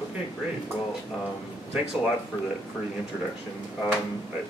Okay, great. Well, um, thanks a lot for that for the introduction. Um, I,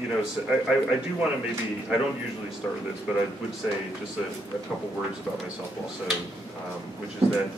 you know, so I, I, do want to maybe I don't usually start with this, but I would say just a, a couple words about myself also, um, which is that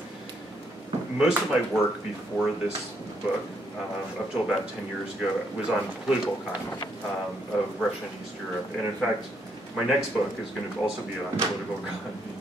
most of my work before this book, um, up till about 10 years ago, was on political economy um, of Russia and East Europe. And in fact, my next book is going to also be on political economy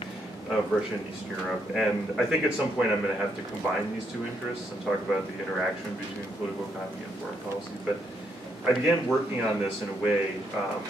of Russia and East Europe. And I think at some point I'm going to have to combine these two interests and talk about the interaction between political economy and foreign policy. But I began working on this in a way um,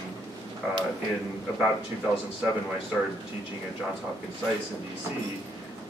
uh, in about 2007 when I started teaching at Johns Hopkins SAIS in DC.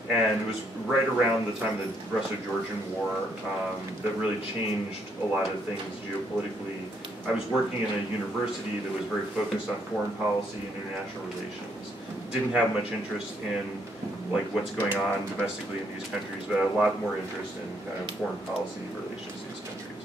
And it was right around the time of the Russo-Georgian War um, that really changed a lot of things geopolitically. I was working in a university that was very focused on foreign policy and international relations. Didn't have much interest in like what's going on domestically in these countries, but a lot more interest in kind of foreign policy relations to these countries.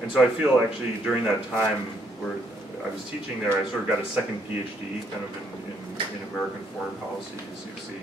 And so I feel actually during that time where I was teaching there, I sort of got a second PhD kind of in, in, in American foreign policy, as you see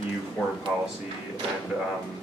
in EU foreign policy, and um,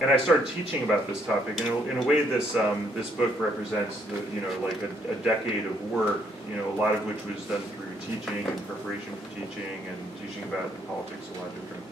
and I started teaching about this topic. And in a, way, this um, this book represents the you know like a, a, decade of work, you know, a lot of which was done through teaching and preparation for teaching and teaching about the politics of a lot of different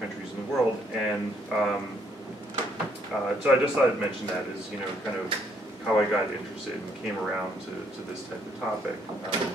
countries in the world. And um, uh, so I just thought I'd mention that as you know kind of how I got interested and came around to, to this type of topic, um,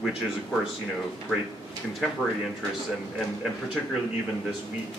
which is of course you know great contemporary interests and, and, and particularly even this week,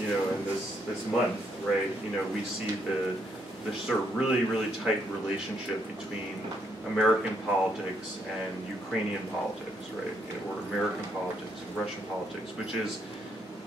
you know, and this, this month, right, you know, we see the, the sort of really, really tight relationship between American politics and Ukrainian politics, right, or American politics and Russian politics, which is,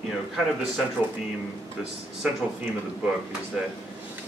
you know, kind of the central theme, this central theme of the book is that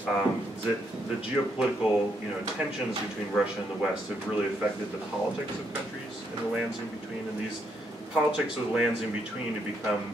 um, that the geopolitical you know tensions between Russia and the West have really affected the politics of countries and the lands in between, and these politics of the lands in between to become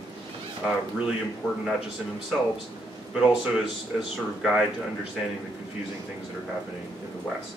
uh, really important, not just in themselves, but also as, as sort of guide to understanding the confusing things that are happening in the West.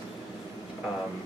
Um,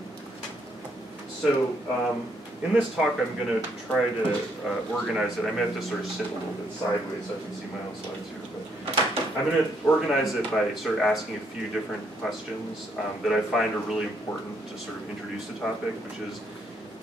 so um, in this talk, I'm going to try to uh, organize it. I may have to sort of sit a little bit sideways so I can see my own slides here. But I'm going to organize it by sort of asking a few different questions um, that I find are really important to sort of introduce the topic, which is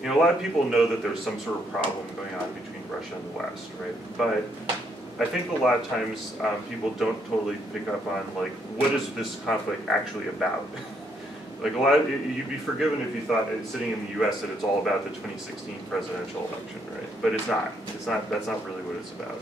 you know, a lot of people know that there's some sort of problem going on between Russia and the West, right? But I think a lot of times um, people don't totally pick up on like what is this conflict actually about. like a lot, of, you'd be forgiven if you thought sitting in the U.S. that it's all about the 2016 presidential election, right? But it's not. It's not. That's not really what it's about.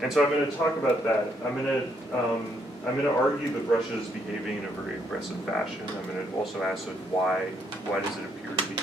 And so I'm going to talk about that. I'm going to um, I'm going to argue that Russia is behaving in a very aggressive fashion. I'm going to also ask like, why why does it appear to be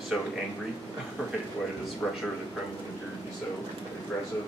so angry, right? Why does Russia or the Kremlin so aggressive?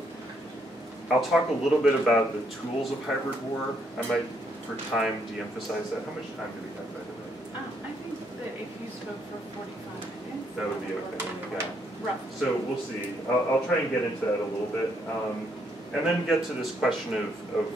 I'll talk a little bit about the tools of hybrid war. I might, for time, de-emphasize that. How much time do we have by the way? Um, I think that if you spoke for 45 minutes. That would be okay, yeah. Rough. So we'll see. I'll, I'll try and get into that a little bit. Um, and then get to this question of, of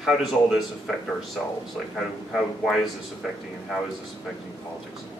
how does all this affect ourselves? Like how, how, why is this affecting and how is this affecting politics and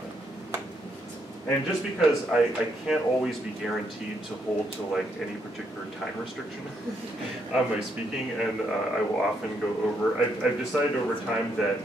just because I, I can't always be guaranteed to hold to like any particular time restriction on my speaking, and uh, I will often go over, I've, I've decided over time that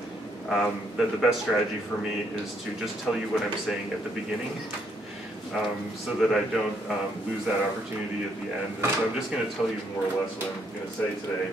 um, that the best strategy for me is to just tell you what I'm saying at the beginning um, so that I don't um, lose that opportunity at the end. And so I'm just going to tell you more or less what I'm going to say today,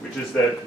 which is that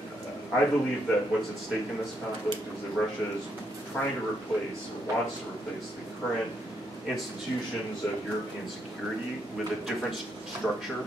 I believe that what's at stake in this conflict is that Russia is trying to replace, or wants to replace, the current institutions of European security with a different st structure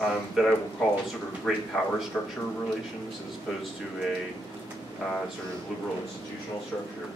um, that I will call sort of great power structure relations as opposed to a uh, sort of liberal institutional structure.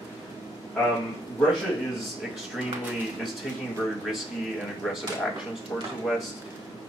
Um, Russia is extremely, is taking very risky and aggressive actions towards the West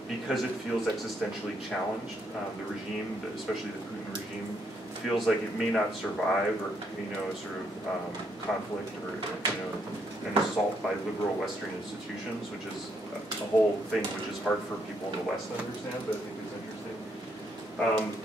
because it feels existentially challenged. Uh, the regime, especially the Putin regime, feels like it may not survive or, you know, sort of um, conflict or, you know, an assault by liberal Western institutions, which is a, whole thing which is hard for people in the West to understand, but I think is interesting. Um,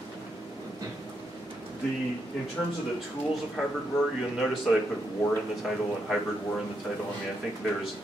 the, in terms of the tools of hybrid war, you'll notice that I put war in the title and hybrid war in the title. I mean, I think there's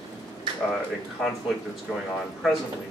uh, a conflict that's going on presently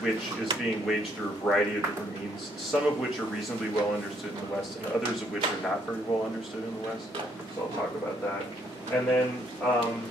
which is being waged through a variety of different means, some of which are reasonably well understood in the West, and others of which are not very well understood in the West. So I'll talk about that. And then, um,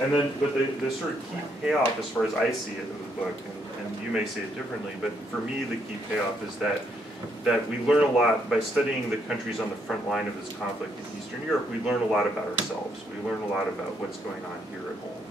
and then, but the, the sort of key payoff, as far as I see it in the book, and, and you may see it differently, but for me, the key payoff is that that we learn a lot by studying the countries on the front line of this conflict in Eastern Europe. We learn a lot about ourselves. We learn a lot about what's going on here at home.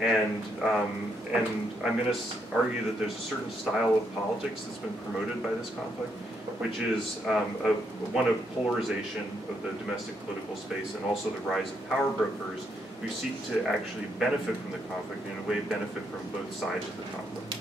And, um, and I'm going to argue that there's a certain style of politics that's been promoted by this conflict, which is um, a, one of polarization of the domestic political space and also the rise of power brokers who seek to actually benefit from the conflict, in a way benefit from both sides of the conflict.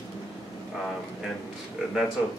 Um, and, and that's a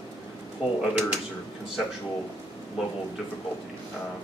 whole other sort of conceptual level of difficulty. Um,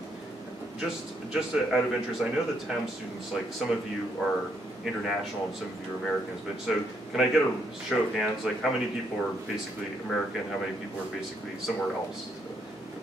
just, just out of interest, I know the TAM students, like some of you are international and some of you are Americans, but so can I get a show of hands, like how many people are basically American, how many people are basically somewhere else?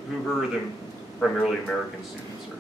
Who, are the primarily American students or,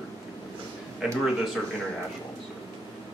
and who are the sort of internationals?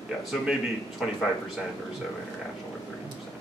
Yeah, so maybe twenty-five percent or so international or thirty percent.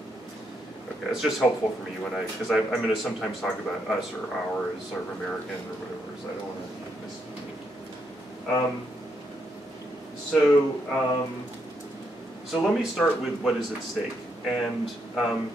Okay, it's just helpful for me when I, because I'm gonna sometimes talk about us or our as sort of American or whatever, so I don't wanna miss. Um, so, um, so let me start with what is at stake. And um,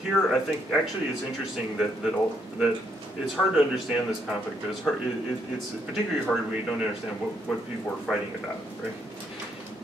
here, I think actually it's interesting that that, all, that it's hard to understand this conflict, but it's hard. It, it, it's particularly hard when you don't understand what, what people are fighting about, right?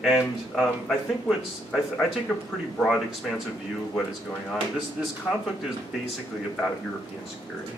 And um, I think what's I, th I take a pretty broad, expansive view of what is going on. This this conflict is basically about European security.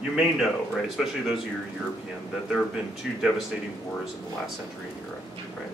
You may know, right, especially those of you who are European, that there have been two devastating wars in the last century in Europe, right?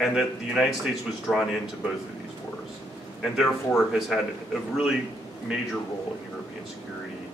And that the United States was drawn into both of these wars, and therefore has had a really major role in European security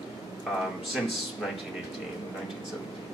um, since 1918, 1917.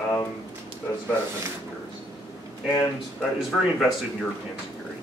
Um, that's about 100 years and uh, is very invested in European security.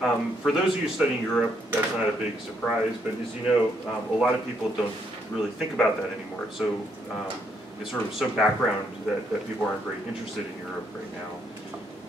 Um, for those of you studying Europe, that's not a big surprise, but as you know, um, a lot of people don't really think about that anymore. So um, it's sort of so background that, that people aren't very interested in Europe right now.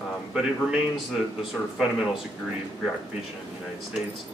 Um, but it remains the, the sort of fundamental security preoccupation in the United States.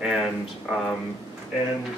And, um, and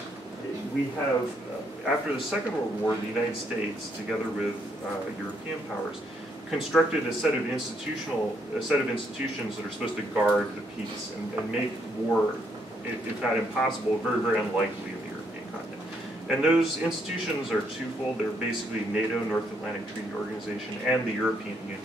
we have, uh, after the Second World War, the United States, together with uh, European powers, constructed a set of institutional, a set of institutions that are supposed to guard the peace and, and make war, if not impossible, very, very unlikely in the European continent. And those institutions are twofold. They're basically NATO, North Atlantic Treaty Organization, and the European Union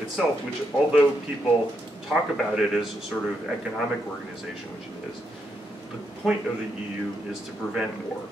itself, which although people talk about it as a sort of economic organization, which it is, the point of the EU is to prevent war.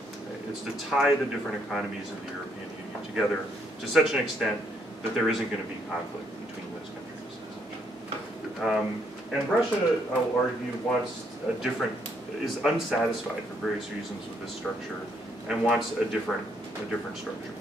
It's to tie the different economies of the European Union together to such an extent that there isn't going to be conflict between those countries. Um, and Russia, I'll argue, wants a different, is unsatisfied for various reasons with this structure and wants a different, a different structure.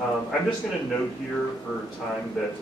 Um, I'm just going to note here for time that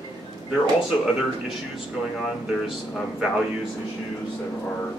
there are also other issues going on. There's um, values issues, there are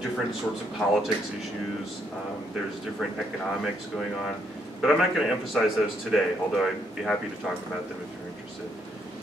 different sorts of politics issues, um, there's different economics going on. But I'm not going to emphasize those today, although I'd be happy to talk about them if you're interested.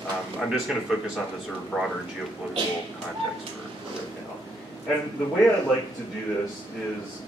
Um, I'm just going to focus on the sort of broader geopolitical context for, for right now. And the way I like to do this is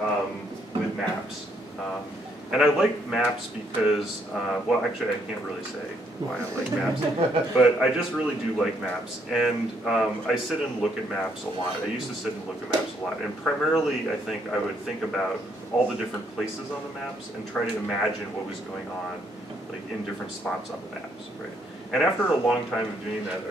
um, with maps. Um, and I like maps because, uh, well, actually, I can't really say why I like maps, but I just really do like maps. And um, I sit and look at maps a lot. I used to sit and look at maps a lot. And primarily, I think I would think about all the different places on the maps and try to imagine what was going on like in different spots on the maps, right? And after a long time of doing that, I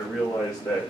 realized that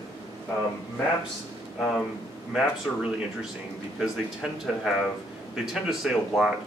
um, maps um, maps are really interesting because they tend to have they tend to say a lot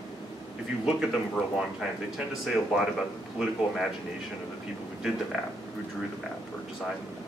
if you look at them for a long time, they tend to say a lot about the political imagination of the people who did the map, who drew the map, or designed the map.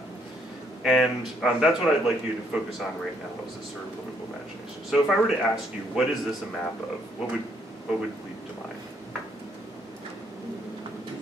And um, that's what I'd like you to focus on right now, is this sort of political imagination. So if I were to ask you, what is this a map of, what would, what would leap to mind?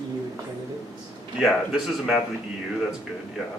EU candidates? Yeah, this is a map of the EU, that's good, yeah.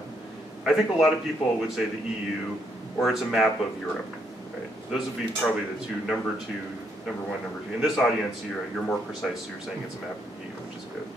I think a lot of people would say the EU, or it's a map of Europe, right? Those would be probably the two, number two, number one, number two. In this audience, you're, you're more precise, so you're saying it's a map of which is good.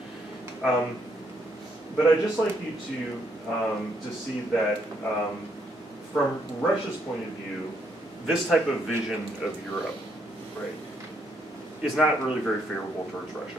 Um, but I'd just like you to, um, to see that um, from Russia's point of view, this type of vision of Europe, right, is not really very favorable towards Russia.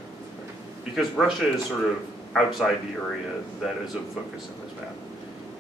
Because Russia is sort of outside the area that is of focus in this map.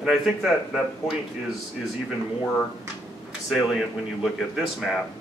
And I think that that point is, is even more salient when you look at this map,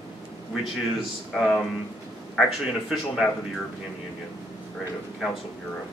which is um, actually an official map of the European Union, right, of the Council of Europe.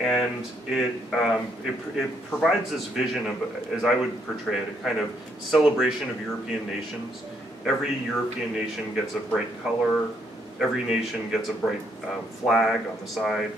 And it, um, it, it provides this vision of, as I would portray it, a kind of celebration of European nations. Every European nation gets a bright color, every nation gets a bright um, flag on the side.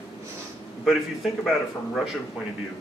But if you think about it from Russian point of view,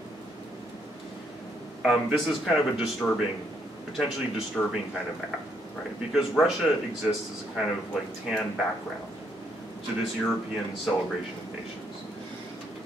um, this is kind of a disturbing, potentially disturbing kind of map, right? Because Russia exists as a kind of like tan background to this European celebration of nations.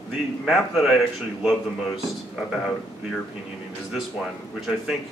The map that I actually love the most about the European Union is this one, which I think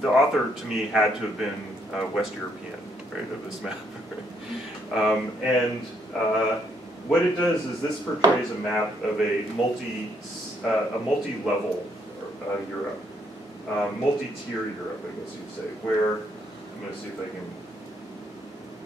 the author to me had to have been uh, West European, right, of this map. um, and uh, what it does is this portrays a map of a multi, uh, a multi-level uh, Europe, uh, multi-tier Europe, I guess you'd say, where I'm going to see if I can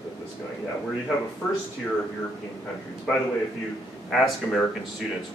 get this going. Yeah, where you have a first tier of European countries. By the way, if you ask American students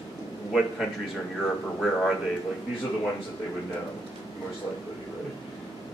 what countries are in Europe or where are they, like these are the ones that they would know most likely, right?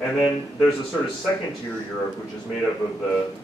And then there's a sort of second tier Europe, which is made up of the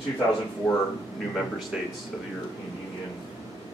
2004 new member states of the European Union.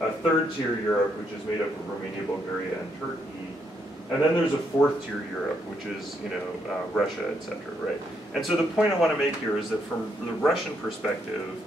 A third tier Europe, which is made up of Romania, Bulgaria, and Turkey. And then there's a fourth tier Europe, which is, you know, uh, Russia, et cetera, right? And so the point I want to make here is that from the Russian perspective,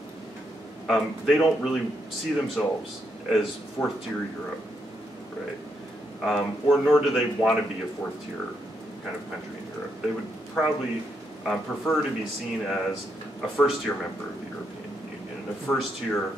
um, they don't really see themselves as fourth tier Europe, right? Um, or nor do they want to be a fourth tier kind of country in Europe. They would probably um, prefer to be seen as a first tier member of the European Union and a first tier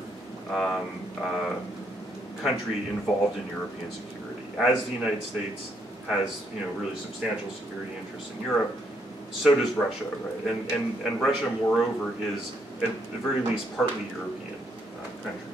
um, uh, country involved in European security. As the United States has, you know, really substantial security interests in Europe, so does Russia, right? And, and, and Russia, moreover, is at the very least partly European uh, country.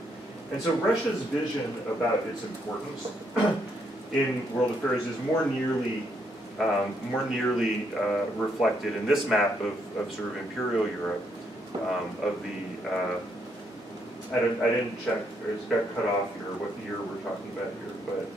And so Russia's vision about its importance in world affairs is more nearly, um, more nearly uh, reflected in this map of, of sort of imperial Europe, um, of the, uh, I, don't, I didn't check, it's got cut off here, what year we're talking about here, but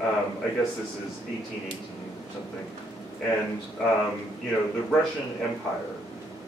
um, I guess this is 1818 or something. And, um, you know, the Russian Empire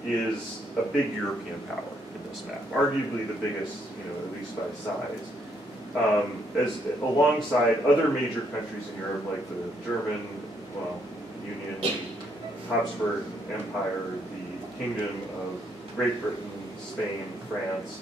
is a big European power in this map, arguably the biggest, you know, at least by size. Um, as alongside other major countries in Europe, like the German, well, Union, the Habsburg Empire, the Kingdom of Great Britain, Spain, France,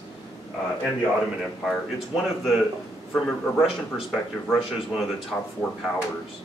uh, and the Ottoman Empire. It's one of the, from a, a Russian perspective, Russia is one of the top four powers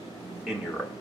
in Europe.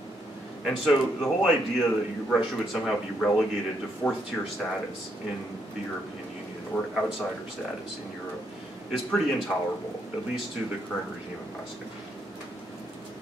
And so the whole idea that Russia would somehow be relegated to fourth tier status in the European Union or outsider status in Europe is pretty intolerable, at least to the current regime in Moscow.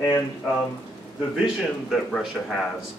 And um, the vision that Russia has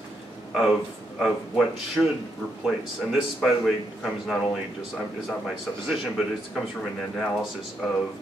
of, of what should replace, and this, by the way, comes not only just, um, is not my supposition, but it comes from an analysis of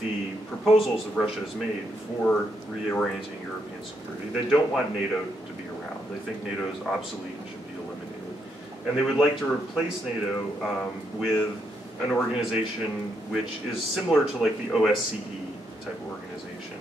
the proposals that Russia has made for reorienting European security. They don't want NATO to be around. They think NATO is obsolete and should be eliminated. And they would like to replace NATO um, with an organization which is similar to like the OSCE type of organization.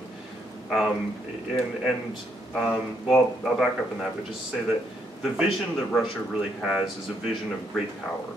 Um, and, and um, well, I'll back up on that, but just to say that the vision that Russia really has is a vision of great power,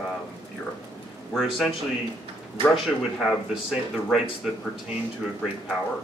um, Europe, where essentially Russia would have the same the rights that pertain to a great power,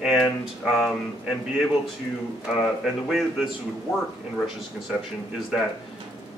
and um, and be able to uh, and the way that this would work in Russia's conception is that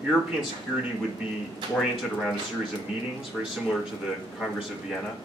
European security would be oriented around a series of meetings, very similar to the Congress of Vienna,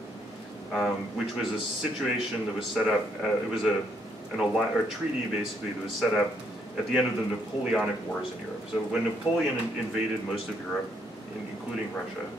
um, which was a situation that was set up. Uh, it was a an or treaty basically that was set up at the end of the Napoleonic Wars in Europe. So when Napoleon in- invaded most of Europe, in, including Russia,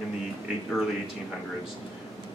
in the early 1800s,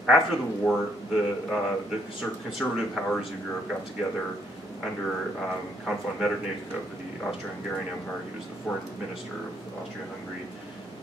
after the war, the uh, the conservative powers of Europe got together under um, Count von Metternich of the Austro-Hungarian Empire. He was the foreign minister of Austria-Hungary.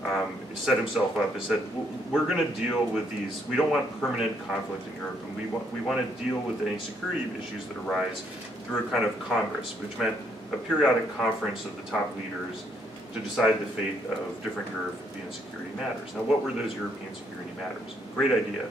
Um, set himself up and said, "We're going to deal with these. We don't want permanent conflict in Europe, and we want we want to deal with any security issues that arise through a kind of congress, which meant a periodic conference of the top leaders to decide the fate of different European security matters. Now, what were those European security matters? Great idea.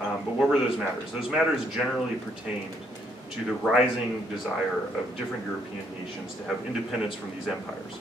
Um, but what were those matters? Those matters generally pertained to the rising desire of different European nations to have independence from these empires,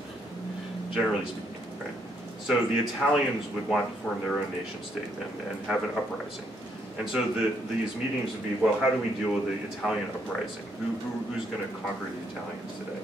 generally speaking, right? So the Italians would want to form their own nation state and, and have an uprising. And so the, these meetings would be, well, how do we deal with the Italian uprising? Who, who, who's going to conquer the Italians today?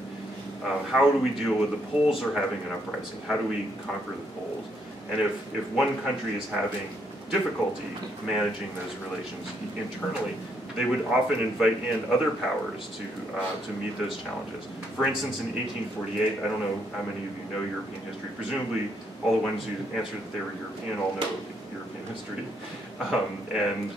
Um, how do we deal with the Poles are having an uprising? How do we conquer the Poles? And if, if one country is having difficulty managing those relations internally, they would often invite in other powers to, uh, to meet those challenges. For instance, in 1848, I don't know how many of you know European history, presumably all the ones who answered that they were European all know European history um, and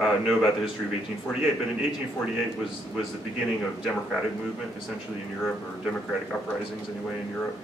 uh, know about the history of 1848. But in 1848 was, was the beginning of democratic movement essentially in Europe, or democratic uprisings anyway in Europe,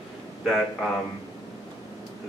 that um,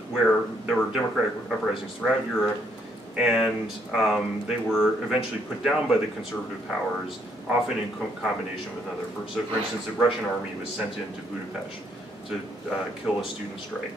where there were democratic uprisings throughout Europe and um, they were eventually put down by the conservative powers, often in co combination with other. So, for instance, the Russian army was sent into Budapest to uh, kill a student strike,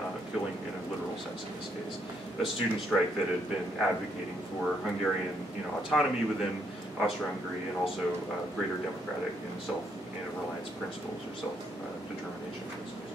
uh, killing in a literal sense in this case, a student strike that had been advocating for Hungarian, you know, autonomy within Austria-Hungary and also uh, greater democratic and self-reliance principles or self-determination principles.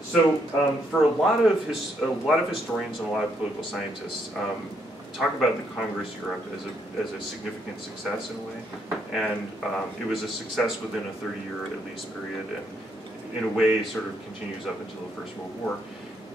So um, for a lot of his, a lot of historians and a lot of political scientists um, talk about the Congress Europe as a, as a significant success in a way, and um, it was a success within a 30-year at least period, and in a way sort of continues up until the First World War.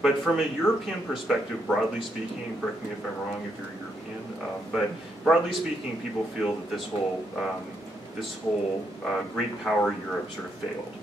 But from a European perspective, broadly speaking, correct me if I'm wrong if you're European, uh, but broadly speaking, people feel that this whole um, this whole uh, great power Europe sort of failed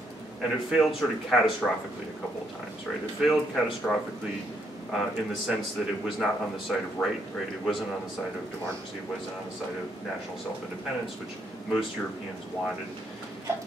and it failed sort of catastrophically a couple of times, right? It failed catastrophically uh, in the sense that it was not on the side of right, right? It wasn't on the side of democracy, it wasn't on the side of national self-independence, which most Europeans wanted.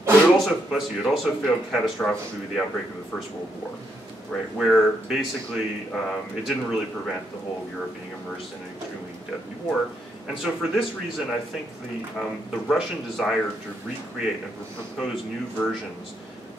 But it also, bless you, it also failed catastrophically with the outbreak of the First World War, right? Where basically um, it didn't really prevent the whole of Europe being immersed in an extremely deadly war. And so for this reason, I think the, um, the Russian desire to recreate and propose new versions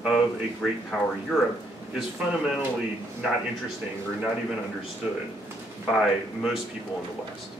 of a great power Europe is fundamentally not interesting or not even understood by most people in the West.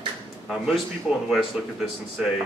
Uh, most people in the West look at this and say,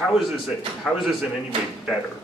how is this, how is this in any way better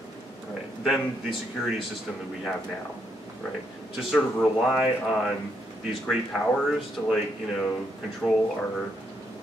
right, than the security system that we have now, right? To sort of rely on these great powers to like, you know, control our,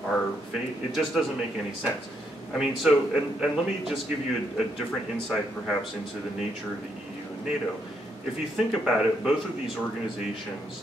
our fate, it just doesn't make any sense. I mean, so, and, and let me just give you a, a, different insight perhaps into the nature of the EU and NATO. If you think about it, both of these organizations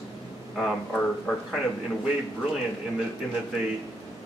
um, are, are kind of, in a way, brilliant in, the, in that they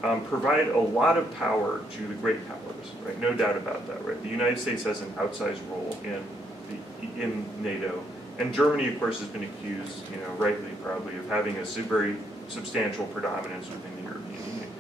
um, provide a lot of power to the great powers, right? No doubt about that, right? The United States has an outsized role in, the, in NATO, and Germany, of course, has been accused, you know, rightly probably, of having a very substantial predominance within the European Union.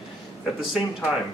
At the same time,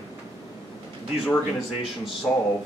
these organizations solve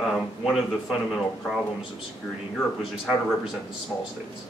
um, one of the fundamental problems of security in Europe was just how to represent the small states.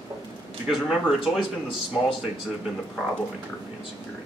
Because remember, it's always been the small states that have been the problem in European security.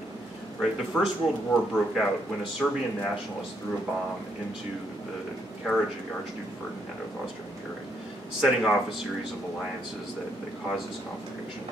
Right? The First World War broke out when a Serbian nationalist threw a bomb into the carriage of the Archduke Ferdinand of Austria-Hungary, setting off a series of alliances that, that caused this conflagration.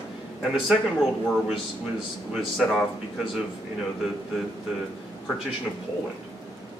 And the Second World War was, was, was set off because of you know, the, the, the partition of Poland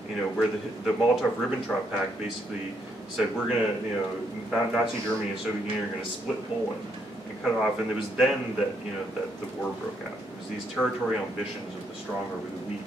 you know, where the, the Molotov-Ribbentrop Pact basically said we're going to, you know, Nazi Germany and Soviet Union are going to split Poland and cut off. And it was then that, you know, that the war broke out. It was these territorial ambitions of the strong over the weak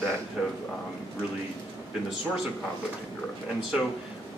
that have um, really been the source of conflict in Europe. And so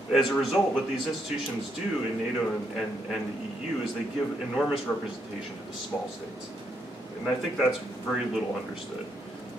as a result, what these institutions do in NATO and, and, and the EU is they give enormous representation to the small states. And I think that's very little understood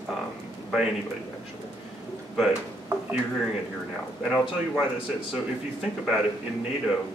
um, by anybody, actually but you're hearing it here now. And I'll tell you why this is. So if you think about it, in NATO,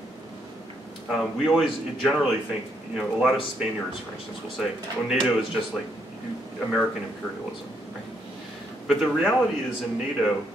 um, we always generally think, you know, a lot of Spaniards, for instance, will say, well, NATO is just like American imperialism? But the reality is in NATO,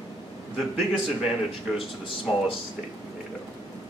the biggest advantage goes to the smallest state in NATO,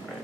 right?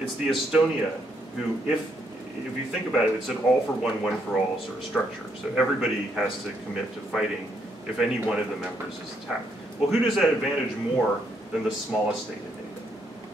It's the Estonia who, if if you think about it, it's an all for one, one for all sort of structure. So everybody has to commit to fighting if any one of the members is attacked. Well, who does that advantage more than the smallest state?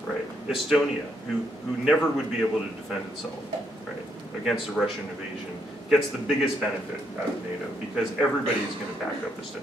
Right? Estonia, who, who never would be able to defend itself, right, against a Russian invasion, gets the biggest benefit out of NATO because everybody is going to back up Estonia.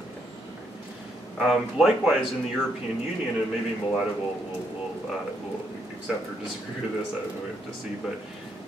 Um, likewise, in the European Union, and maybe Milada will, will, will, uh, will accept or disagree with this, I don't know, we have to see, but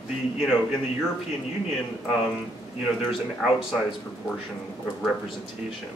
the, you know, in the European Union, um, you know, there's an outsized proportion of representation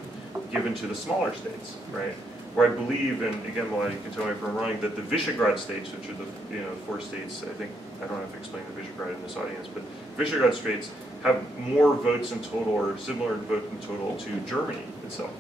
given to the smaller states, right? Where I believe, and again, Milada, you can tell me if I'm wrong, that the Visegrad states, which are the, you know, four states, I think, I don't have to explain the Visegrad in this audience, but Visegrad states have more votes in total or similar vote in total to Germany itself.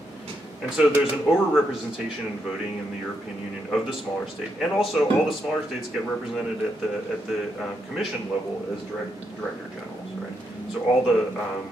And so there's an overrepresentation in voting in the European Union of the smaller state, and also all the smaller states get represented at the at the uh, commission level as direct, director generals, right? So all the um,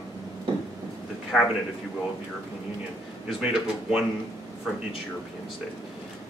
the cabinet, if you will, of the European Union is made up of one from each European state.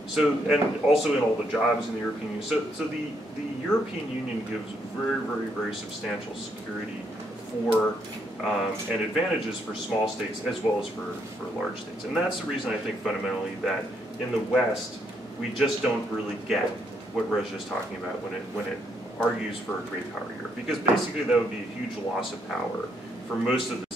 So and also in all the jobs in the European Union. So so the the European Union gives very very very substantial security for um, and advantages for small states as well as for, for large states. And that's the reason I think fundamentally that in the West, we just don't really get what Russia is talking about when it, when it argues for a great power Europe. Because basically that would be a huge loss of power for most of the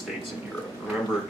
states in Europe. Remember,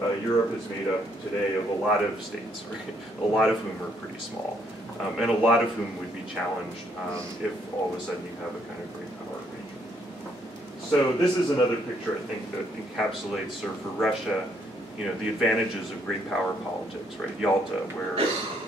uh, Europe is made up today of a lot of states, right? a lot of whom are pretty small, um, and a lot of whom would be challenged um, if all of a sudden you have a kind of great power region. So this is another picture, I think, that encapsulates sort of for Russia, you know, the advantages of great power politics, right? Yalta, where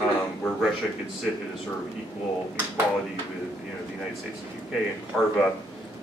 um, where Russia could sit at a sort of equal equality with you know the United States and UK and carve up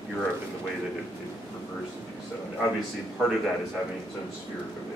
Europe in the way that it, it prefers to do so. And obviously, part of that is having its own sphere of.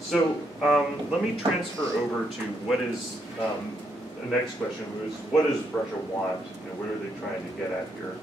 So um, let me transfer over to what is um, the next question was what does Russia want? You know, what are they trying to get at here?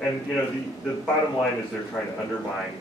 And you know, the, the bottom line is they're trying to undermine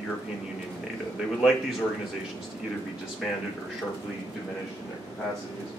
European Union NATO. They would like these organizations to either be disbanded or sharply diminished in their capacities.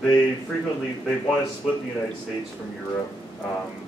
They frequently, they want to split the United States from Europe um,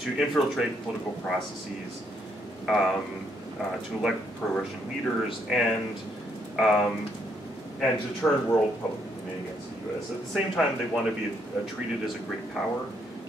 to infiltrate political processes, um, uh, to elect pro-Russian leaders, and um, and to turn world public opinion against the U.S. At the same time, they want to be uh, treated as a great power,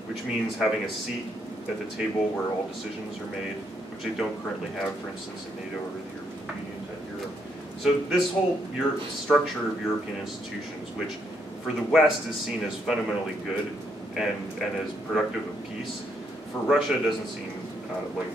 which means having a seat at the table where all decisions are made, which they don't currently have, for instance, in NATO or the European Union type Europe. So this whole Euro structure of European institutions, which for the West is seen as fundamentally good and, and as productive of peace, for Russia doesn't seem uh, like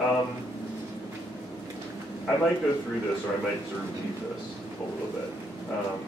um, I might go through this, or I might sort of leave this a little bit. Um,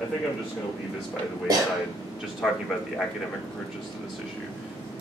I think I'm just going to leave this by the wayside, just talking about the academic approaches to this issue.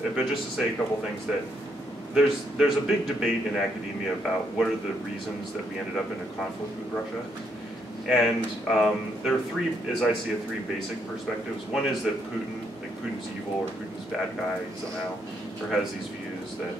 Uh, But just to say a couple things that there's there's a big debate in academia about what are the reasons that we ended up in a conflict with Russia. And um, there are three, as I see it, three basic perspectives. One is that Putin, like Putin's evil or Putin's bad guy somehow, or has these views that,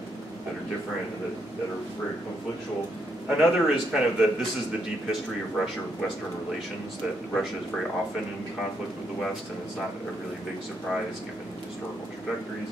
that are different that, that are very conflictual. Another is kind of that this is the deep history of Russia-Western relations, that Russia is very often in conflict with the West, and it's not a really big surprise given historical trajectories.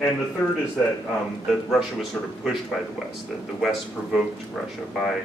And the third is that, um, that Russia was sort of pushed by the West, that the West provoked Russia by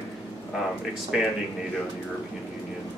um, expanding NATO and the European Union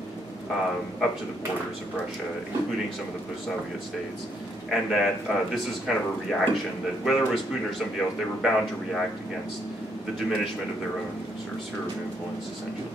um, up to the borders of Russia, including some of the post-Soviet states, and that uh, this is kind of a reaction that whether it was Putin or somebody else, they were bound to react against the diminishment of their own sort of sphere of influence, essentially.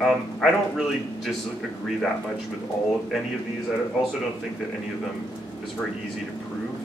Um, I don't really disagree that much with all of any of these. I also don't think that any of them is very easy to prove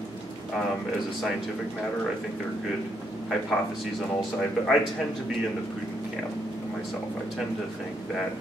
um, as a scientific matter. I think they're good hypotheses on all sides, but I tend to be in the Putin camp myself. I tend to think that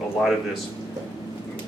a lot of this,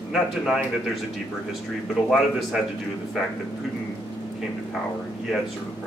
not denying that there's a deeper history, but a lot of this had to do with the fact that Putin came to power and he had certain preferences.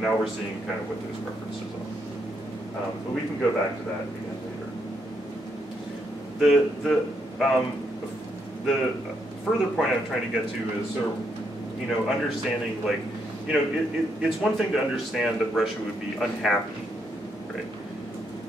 And now we're seeing kind of what those preferences are. Um, but we can go back to that again later. The, the, um, the further point I'm trying to get to is sort of, you know, understanding like, you know, it, it, it's one thing to understand that Russia would be unhappy, right?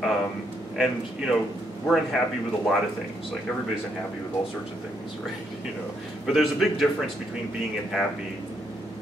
Um, and you know we're unhappy with a lot of things like everybody's unhappy with all sorts of things right you know but there's a big difference between being unhappy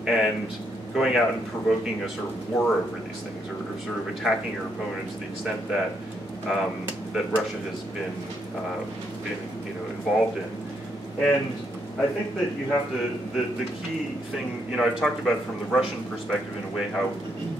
and going out and provoking a sort of war over these things or, or sort of attacking your opponent to the extent that um, that Russia has been uh, been you know involved in And I think that you have to, the, the key thing, you know, I've talked about from the Russian perspective in a way how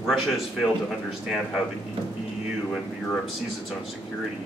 Russia has failed to understand how the EU and Europe sees its own security.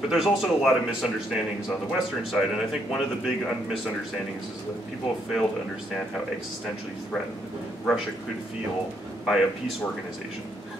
But there's also a lot of misunderstandings on the Western side, and I think one of the big un- misunderstandings is that people have failed to understand how existentially threatened Russia could feel by a peace organization.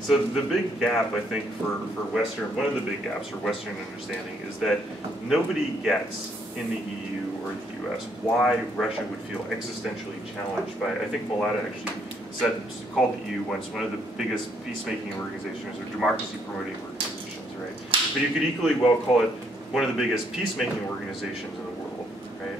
So the big gap, I think, for, for Western, one of the big gaps for Western understanding is that nobody gets in the EU or the US why Russia would feel existentially challenged by, I think Milada actually said, called the EU once one of the biggest peacemaking organizations or democracy promoting organizations, right? But you could equally well call it one of the biggest peacemaking organizations in the world, right?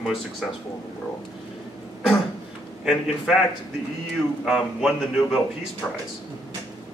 Most successful in the world. And in fact, the EU um, won the Nobel Peace Prize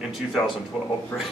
in 2012, right?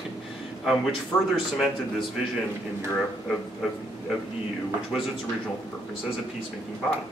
Um, which further cemented this vision in Europe of, of, of EU, which was its original purpose as a peacemaking body.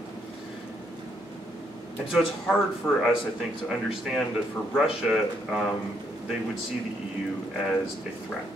And so it's hard for us, I think, to understand that for Russia, um, they would see the EU as a threat.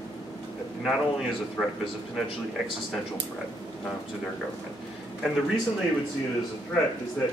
Not only as a threat, but as a potentially existential threat um, to their government. And the reason they would see it as a threat is that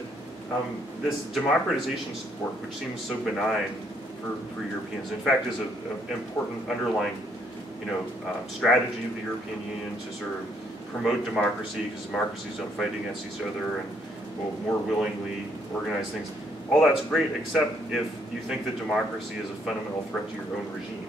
um, this democratization support, which seems so benign for, for Europeans, in fact, is an important underlying you know, um, strategy of the European Union to sort of promote democracy because democracies don't fight against each other and will more willingly organize things. All that's great, except if you think that democracy is a fundamental threat to your own regime,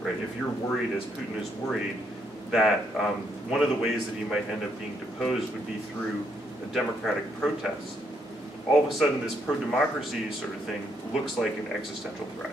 right? If you're worried, as Putin is worried, that um, one of the ways that he might end up being deposed would be through a democratic protest. All of a sudden, this pro-democracy sort of thing looks like an existential threat.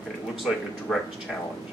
Okay? It looks like a direct challenge.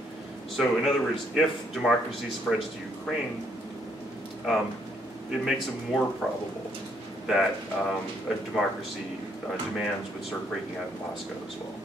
So in other words, if democracy spreads to Ukraine, um, it makes it more probable that um, a democracy uh, demands would start breaking out in Moscow as well.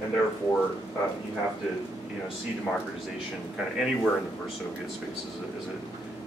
And therefore, uh, you have to you know, see democratization kind of anywhere in the post-Soviet space as a, as a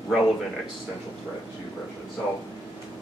relevant existential threat to Russia itself.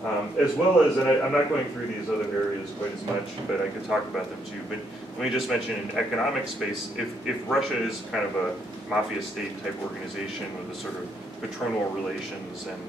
Um, as well as, and I, am not going through these other areas quite as much, but I could talk about them too. But let me just mention in economic space, if, if Russia is kind of a mafia state type organization with a sort of patronal relations and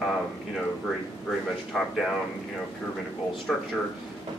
um, you know very very much top down you know pyramidal structure,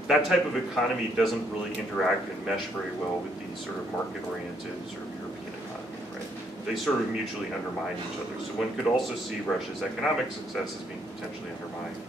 that type of economy doesn't really interact and mesh very well with the sort of market oriented sort of European economy, right? They sort of mutually undermine each other. So one could also see Russia's economic success as being potentially undermined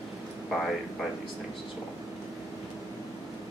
by by these things as well.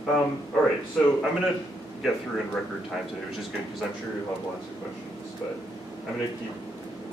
Um, all right, so I'm going to get through in record time today, which is good because I'm sure you'll have lots of questions, but I'm going to keep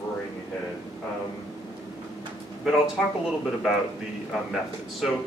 roaring ahead. Um, but I'll talk a little bit about the uh, methods. So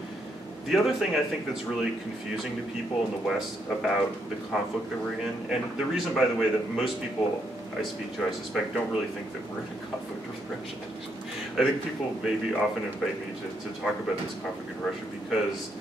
the other thing I think that's really confusing to people in the West about the conflict that we're in, and the reason, by the way, that most people I speak to, I suspect, don't really think that we're in a conflict with Russia. I think people maybe often invite me to, to talk about this conflict in Russia because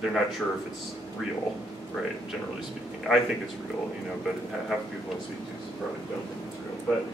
they're not sure if it's real, right, generally speaking. I think it's real, you know, but half the people I speak to probably don't think it's real.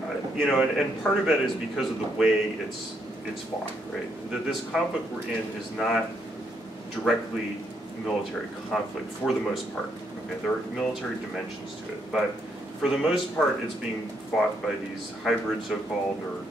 But, uh, you know, and, and part of it is because of the way it's, it's fought, right? That this conflict we're in is not directly military conflict for the most part. Okay, there are military dimensions to it, but for the most part, it's being fought by these hybrid so-called or,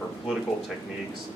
or political techniques,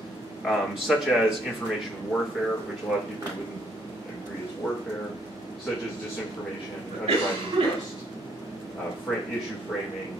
um, such as information warfare, which a lot of people wouldn't agree is warfare, such as disinformation, undermining trust, uh, issue framing,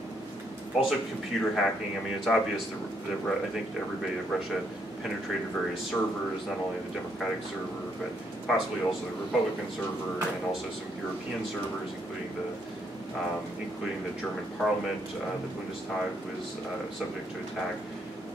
also computer hacking. I mean, it's obvious that, that I think to everybody that Russia penetrated various servers, not only the Democratic server, but possibly also the Republican server, and also some European servers, including the um, including the German Parliament, uh, the Bundestag was uh, subject to attack.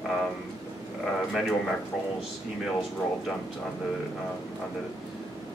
Um, uh, Emmanuel Macron's emails were all dumped on the um, on the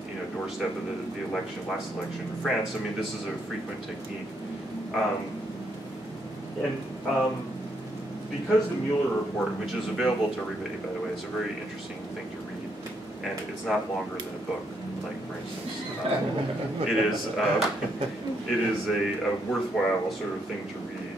you know doorstep of the, the election, last election in France. I mean, this is a frequent technique. Um, and um, because the Mueller report, which is available to everybody, by the way, is a very interesting thing to read, and it's not longer than a book. Um, it is uh, it is a, a, worthwhile sort of thing to read.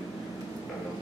Um,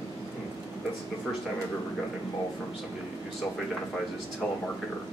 that's the first time I've ever gotten a call from somebody who self-identifies as telemarketer.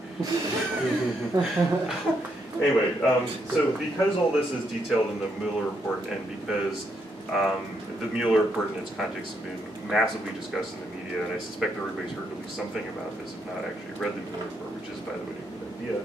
anyway, um, so because all this is detailed in the Mueller report, and because um, the Mueller report and its context have been massively discussed in the media, and I suspect everybody's heard at least something about this, if not actually read the Mueller report, which is, by the way, a good idea.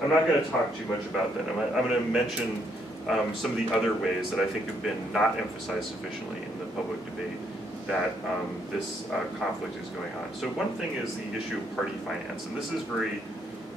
I'm not going to talk too much about that. I'm, I'm going to mention um, some of the other ways that I think have been not emphasized sufficiently in the public debate that um, this uh, conflict is going on. So one thing is the issue of party finance, and this is very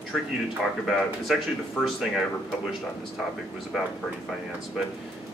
tricky to talk about. It's actually the first thing I ever published on this topic was about party finance, but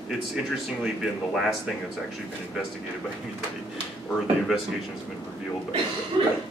it's interestingly been the last thing that's actually been investigated by anybody, or the investigation has been revealed by anybody.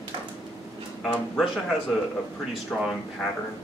Um, Russia has a, a pretty strong pattern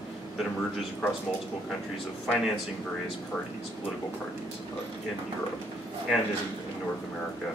that emerges across multiple countries of financing various parties, political parties uh, in Europe and in, in North America.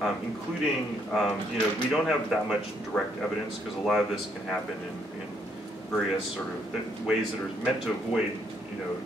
Um, including, um, you know, we don't have that much direct evidence because a lot of this can happen in, in various sort of ways that are meant to avoid, you know,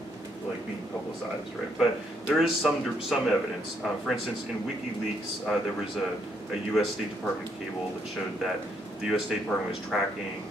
like being publicized, right? But there is some some evidence. Uh, for instance, in WikiLeaks, uh, there was a, a U.S. State Department cable that showed that the U.S. State Department was tracking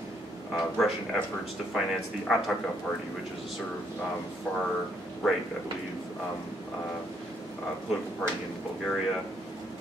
uh, Russian efforts to finance the Ataka Party, which is a sort of um, far right, I believe, um, uh, uh, political party in Bulgaria.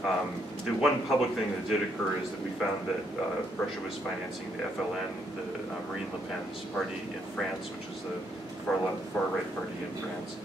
Um, the one public thing that did occur is that we found that uh, Russia was financing the FLN, the uh, Marine Le Pen's party in France, which is the far left, far right party in France.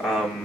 Um,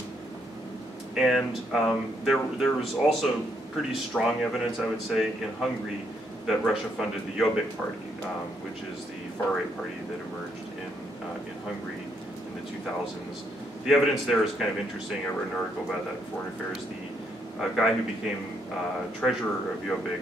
and um, there, there was also pretty strong evidence, I would say, in Hungary that Russia funded the Jobbik party, um, which is the far right party that emerged in, uh, in Hungary in the 2000s. The evidence there is kind of interesting. I wrote an article about that in Foreign Affairs. The uh, guy who became uh, treasurer of Jobbik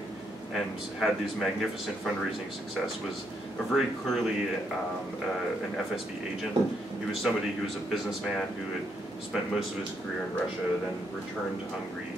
and had this magnificent fundraising success was a very clearly um, an FSB agent. He was somebody who was a businessman who had spent most of his career in Russia, then returned to Hungary.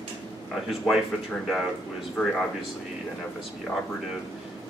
Uh, his wife, it turned out, was very obviously an FSB operative.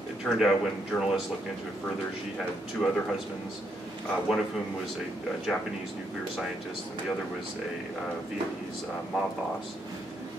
It turned out when journalists looked into it further, she had two other husbands, uh, one of whom was a, a, Japanese nuclear scientist, and the other was a uh, Vietnamese uh, mob boss.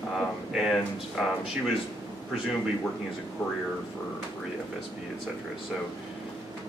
Um, and um, she was presumably working as a courier for, for the FSB, et cetera. So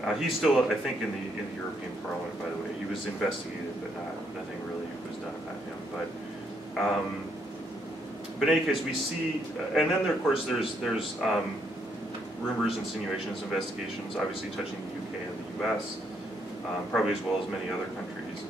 uh, he's still, I think, in the in the European Parliament. By the way, he was investigated, but not nothing really was done about him. But um, but in any case, we see, and then there, of course there's there's um, rumors, insinuations, investigations, obviously touching the UK and the U.S., um, probably as well as many other countries.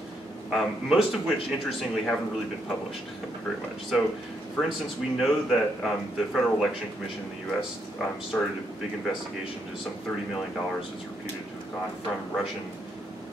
Um, most of which, interestingly, haven't really been published very much. So for instance, we know that um, the Federal Election Commission in the U.S. Um, started a big investigation to some $30 million that's reputed to have gone from Russian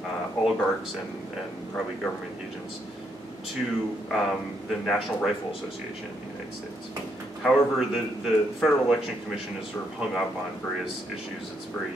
uh, oligarchs and, and probably government agents to um, the National Rifle Association in the United States. However, the, the Federal Election Commission is sort of hung up on various issues. It's very,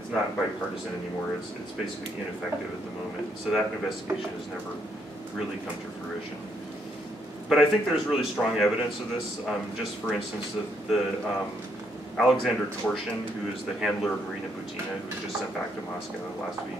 it's not bipartisan anymore. It's, it's basically ineffective at the moment. So that investigation has never really come to fruition but I think there's really strong evidence of this. Um, just for instance, the, the um, Alexander Torshin, who is the handler of Marina Butina, who was just sent back to Moscow last week,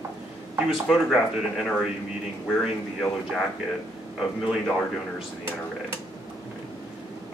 he was photographed at an NRA meeting wearing the yellow jacket of million dollar donors to the NRA.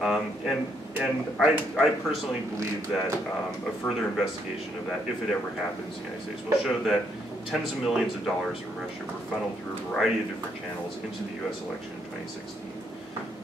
Um, and and I, I personally believe that um, a further investigation of that, if it ever happens in the United States, will show that tens of millions of dollars from Russia were funneled through a variety of different channels into the U.S. election in 2016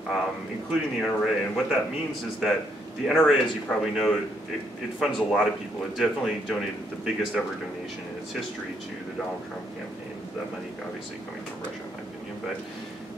um, including the NRA. And what that means is that the NRA, as you probably know, it, it, funds a lot of people. It definitely donated the biggest ever donation in its history to the Donald Trump campaign. That money obviously coming from Russia, in my opinion. But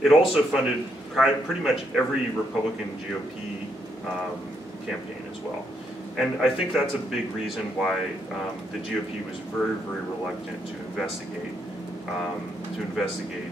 it also funded pretty much every Republican GOP um, campaign as well. And I think that's a big reason why um, the GOP was very, very reluctant to investigate, um, to investigate,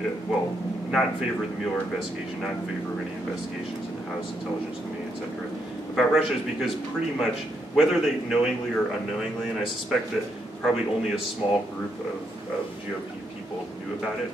uh, well, not in favor of the Mueller investigation, not in favor of any investigations in the House Intelligence Committee, et cetera, about Russia is because pretty much, whether they knowingly or unknowingly, and I suspect that probably only a small group of, of GOP people knew about it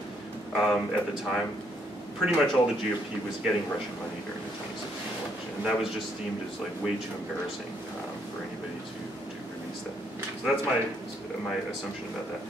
um, at the time, pretty much all the GOP was getting Russian money during the 2016 election, and that was just deemed as like way too embarrassing um, for anybody to, to release that. So that's my my assumption about that.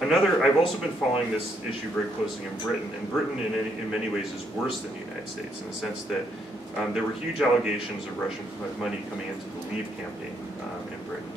Another, I've also been following this issue very closely in Britain, and Britain in, any, in many ways is worse than the United States in the sense that um, there were huge allegations of Russian money coming into the Leave campaign um, in Britain.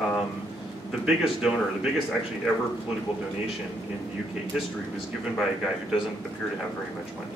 Um, the biggest donor, the biggest actually ever political donation in UK history was given by a guy who doesn't appear to have very much money.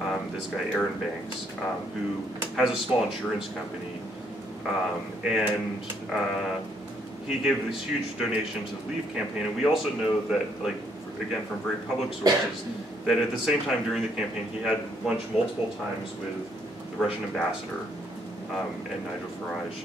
um, this guy Arron Banks, um, who has a small insurance company, um, and uh, he gave this huge donation to the Leave campaign. And we also know that, like again from very public sources, that at the same time during the campaign he had lunch multiple times with the Russian ambassador um, and Nigel Farage.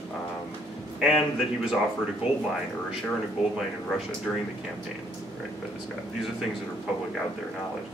And that he was offered a gold mine or a share in a gold mine in Russia during the campaign, right, by this guy. These are things that are public out there knowledge.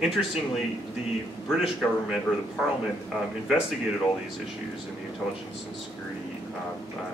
Interestingly, the British government or the parliament um, investigated all these issues in the Intelligence and Security uh, uh,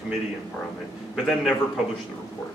Committee in parliament, but then never published the report.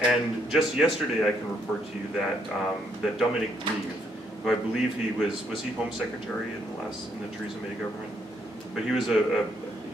And just yesterday, I can report to you that um, that Dominic Grieve, who I believe he was was he Home Secretary in the last in the Theresa May government, but he was a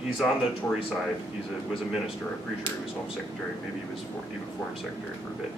he's on the Tory side. He's a, was a minister. I'm pretty sure he was Home Secretary. Maybe he was for, even Foreign Secretary for a bit.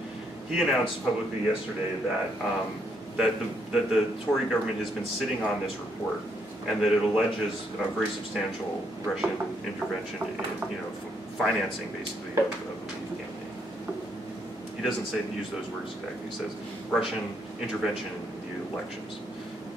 He announced publicly yesterday that um, that the that the Tory government has been sitting on this report, and that it alleges a very substantial Russian intervention in you know financing basically of, of the Leave campaign. He doesn't say use those words exactly. He says Russian intervention in the elections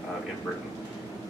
uh, in Britain.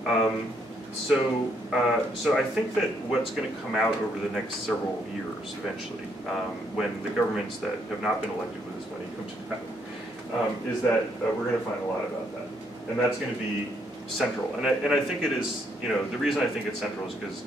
Um, so, uh, so I think that what's going to come out over the next several years, eventually, um, when the governments that have not been elected with this money come to power, um, is that uh, we're going to find a lot about that, and that's going to be central. And I, and I think it is. You know, the reason I think it's central is because,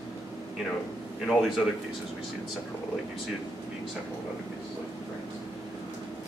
you know, in all these other cases we see it central. Like you see it being central in other cases like France.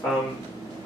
Um,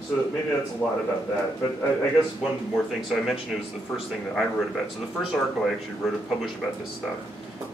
so maybe that's a lot about that. But I, I, guess one more thing. So I mentioned it was the first thing that I wrote about. So the first article I actually wrote, published about this stuff,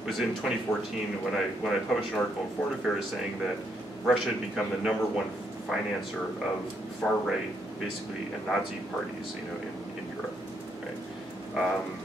was in 2014 when I when I published an article in Foreign Affairs saying that Russia had become the number one financer of far right, basically, and Nazi parties, you know, in, in Europe, right? Um,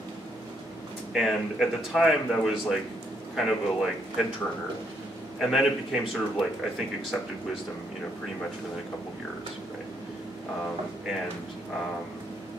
and at the time, that was like kind of a like head turner, and then it became sort of like I think accepted wisdom, you know, pretty much within a couple of years, right? Um, and um,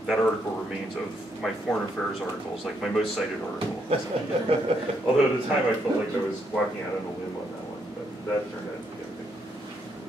that article remains of my foreign affairs articles, like my most cited article. Although at the time I felt like I was walking out on a limb on that one, but that turned out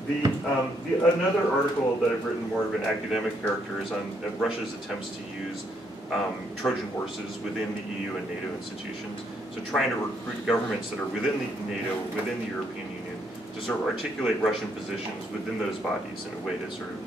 to be okay. The, um, the another article that I've written more of an academic character is on uh, Russia's attempts to use um, Trojan horses within the EU and NATO institutions. So trying to recruit governments that are within the NATO, within the European Union, to sort of articulate Russian positions within those bodies in a way to sort of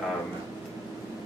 um,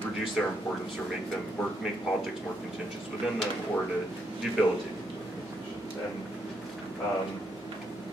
reduce their importance or make them or make politics more contentious within them or to debilitate And um,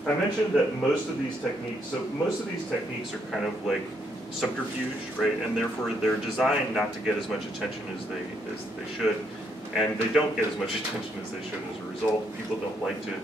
I mentioned that most of these techniques, so most of these techniques are kind of like subterfuge, right? And therefore they're designed not to get as much attention as they as they should, and they don't get as much attention as they should as a result. People don't like to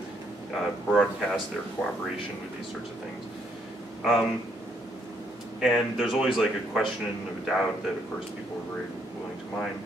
uh, broadcast their cooperation with these sorts of things. Um, and there's always like a question of a doubt that of course people are very willing to mine.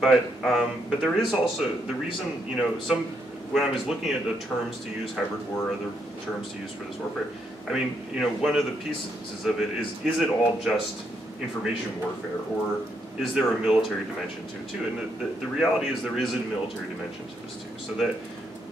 But um, but there is also the reason you know some when I was looking at the terms to use hybrid war, other terms to use for this warfare. I mean you know one of the pieces of it is is it all just information warfare or is there a military dimension to it too? And the, the, the reality is there is a military dimension to this too. So that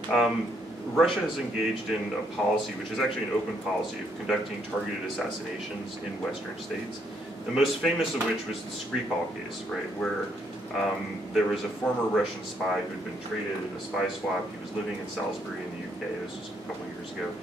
um, Russia has engaged in a policy, which is actually an open policy, of conducting targeted assassinations in Western states. The most famous of which was the Skripal case, right, where um, there was a former Russian spy who'd been traded in a spy swap. He was living in Salisbury in the UK. This was a couple of years ago,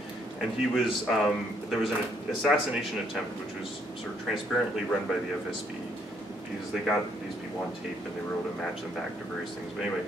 and he was um, there was an assassination attempt, which was sort of transparently run by the FSB, because they got these people on tape and they were able to match them back to various things. But anyway,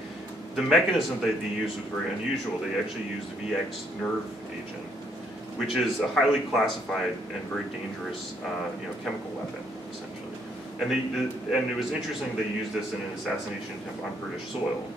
the mechanism that they used was very unusual. They actually used VX nerve agent, which is a highly classified and very dangerous, uh, you know, chemical weapon essentially. And they, the, and it was interesting they used this in an assassination attempt on British soil.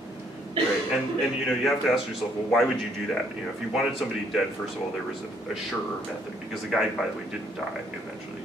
Right, and and you know you have to ask yourself, well, why would you do that? You know, if you wanted somebody dead, first of all, there was a, a surer method because the guy, by the way, didn't die eventually.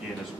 He, he and his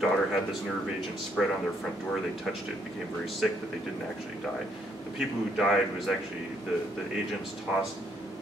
daughter had this nerve agent spread on their front door. They touched it, became very sick, but they didn't actually die the people who died was actually the, the agents tossed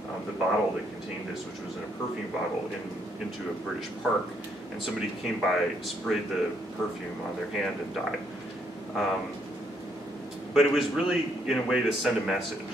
um, the bottle that contained this, which was in a perfume bottle, in, into a British park, and somebody came by, sprayed the perfume on their hand, and died. Um, but it was really, in a way, to send a message,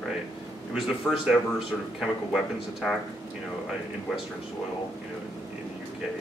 right? It was the first ever sort of chemical weapons attack, you know, uh, in Western soil, you know, in, in the UK.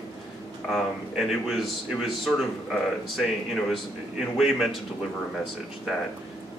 Um, and it was it was sort of uh, saying, you know, it was in a way meant to deliver a message that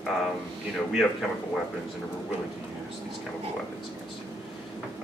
um, you know, we have chemical weapons and we're willing to use these chemical weapons against you.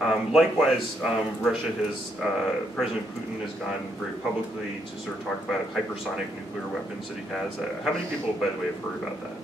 Um, likewise, um, Russia has, uh, President Putin has gone very publicly to sort of talk about hypersonic nuclear weapons that he has. Uh, how many people, by the way, have heard about that?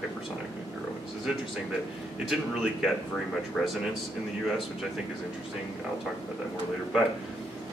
The hypersonic nuclear weapons. It's interesting that it didn't really get very much resonance in the U.S., which I think is interesting. I'll talk about that more later. But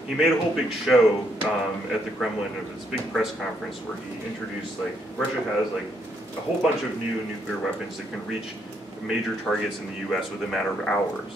he made a whole big show um, at the Kremlin of this big press conference where he introduced like Russia has like a whole bunch of new nuclear weapons that can reach major targets in the U.S. within a matter of hours.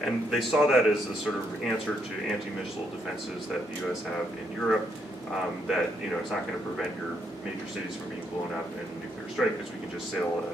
And they saw that as a sort of answer to anti-missile defenses that the U.S. have in Europe. Um, that you know it's not going to prevent your major cities from being blown up in a nuclear strike because we can just sail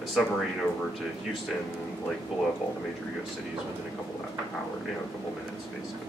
a, a, submarine over to Houston and like blow up all the major U.S. cities within a couple of hours, you know, a couple of minutes basically.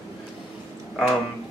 Um,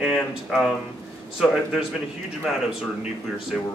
and um, so uh, there's been a huge amount of sort of nuclear saber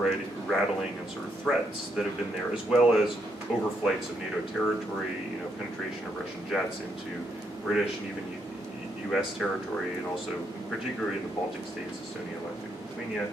rattling and sort of threats that have been there, as well as overflights of NATO territory, you know, penetration of Russian jets into British and even U U.S. territory, and also particularly in the Baltic states, Estonia, Latvia, Lithuania,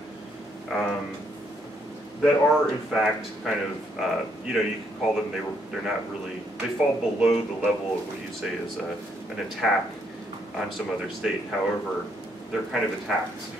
um, that are in fact kind of, uh, you know, you could call them, they were, they're not really, they fall below the level of what you say is a, an attack on some other state. However, they're kind of attacks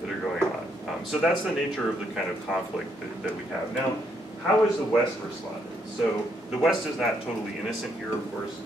that are going on. Um, so that's the nature of the kind of conflict that, that we have. Now, how is the West responded? So the West is not totally innocent here, of course,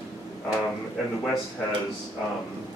um, and the West has, um,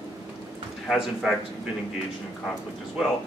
has in fact been engaged in conflict as well,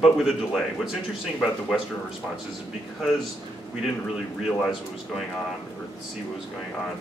but with a delay. What's interesting about the Western response is because we didn't really realize what was going on or see what was going on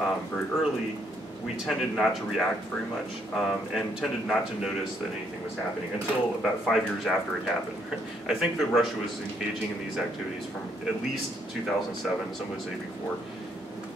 um, very early, we tended not to react very much um, and tended not to notice that anything was happening until about five years after it happened. I think that Russia was engaging in these activities from at least 2007, some would say before.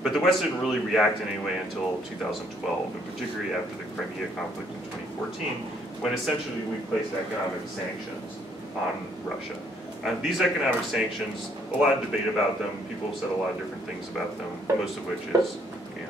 But the West didn't really react in any way until 2012, and particularly after the Crimea conflict in 2014, when essentially we placed economic sanctions on Russia. Uh, these economic sanctions, a lot of debate about them, people have said a lot of different things about them, most of which is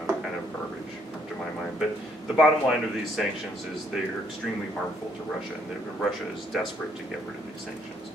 kind of garbage to my mind. But the bottom line of these sanctions is they are extremely harmful to Russia, and Russia is desperate to get rid of these sanctions.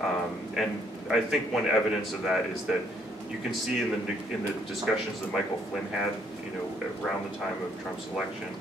Um, and I think one evidence of that is that you can see in the in the discussions that Michael Flynn had, you know, around the time of Trump's election,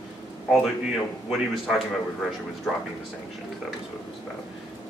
all the you know what he was talking about with Russia was dropping the sanctions. That was what it was about.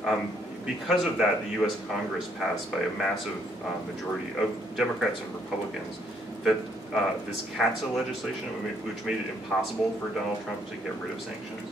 Um, because of that, the U.S. Congress passed by a massive uh, majority of Democrats and Republicans that uh, this CAATSA legislation, which made it impossible for Donald Trump to get rid of sanctions.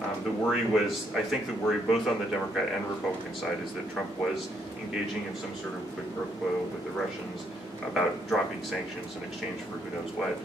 Um, the worry was, I think the worry both on the Democrat and Republican side is that Trump was engaging in some sort of quid pro quo with the Russians about dropping sanctions in exchange for who knows what.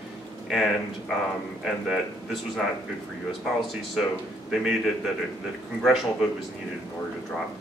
And, um, and that this was not good for U.S. policy, so they made it that a, that a congressional vote was needed in order to drop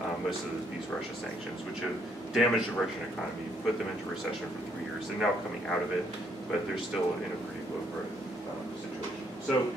uh, most of these Russia sanctions, which have damaged the Russian economy, put them into recession for three years. They're now coming out of it, but they're still in a pretty low growth um, situation. So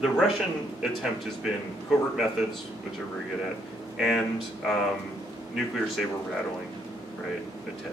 the Russian attempt has been covert methods, which they're very good at, and um, nuclear saber rattling, right,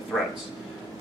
threats.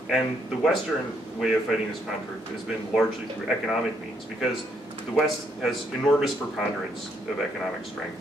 And the Western way of fighting this conflict has been largely through economic means, because the West has enormous preponderance of economic strength.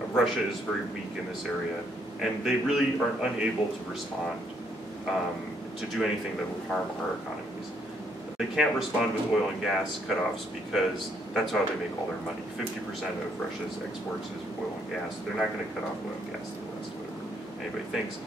Uh, Russia is very weak in this area, and they really are unable to respond um, to do anything that would harm our economies. They can't respond with oil and gas cutoffs because that's how they make all their money. 50% of Russia's exports is oil and gas. They're not going to cut off oil and gas to the West, whatever anybody thinks.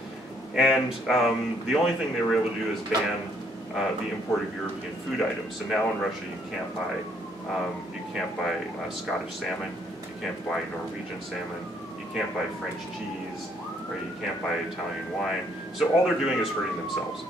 And um, the only thing they were able to do is ban uh, the import of European food items. So now in Russia, you can't buy um, you can't buy uh, Scottish salmon, you can't buy Norwegian salmon, you can't buy French cheese, right? You can't buy Italian wine. So all they're doing is hurting themselves.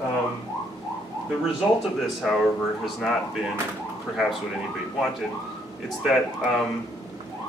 Um, the result of this, however, has not been perhaps what anybody wanted. It's that um,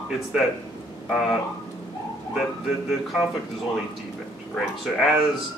it's that uh, that the, the conflict is only deepened, right? So as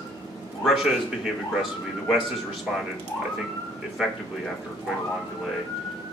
Russia has behaved aggressively, the West has responded, I think, effectively after quite a long delay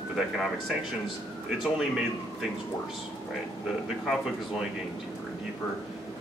with economic sanctions. It's only made things worse, right? The the conflict is only getting deeper and deeper.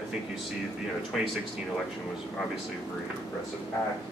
I think you see, you know, 2016 election was obviously a very aggressive act.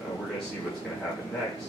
Uh, we're going to see what's going to happen next.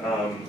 Um,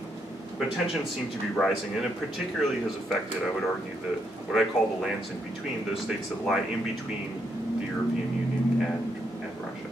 but tensions seem to be rising, and it particularly has affected, I would argue, the what I call the lands in between, those states that lie in between the European Union and, and Russia.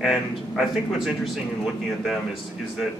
And I think what's interesting in looking at them is, is that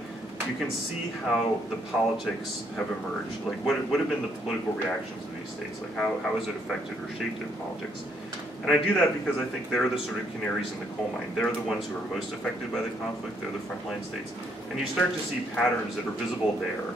you can see how the politics have emerged. Like, what, what have been the political reactions of these states? Like, how, how has it affected or shaped their politics? And I do that because I think they're the sort of canaries in the coal mine. They're the ones who are most affected by the conflict. They're the frontline states. And you start to see patterns that are visible there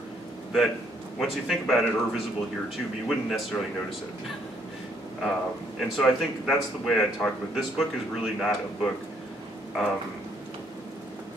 that, once you think about it, are visible here too, but you wouldn't necessarily notice it. Um, and so I think that's the way I talk about it. This book is really not a book um,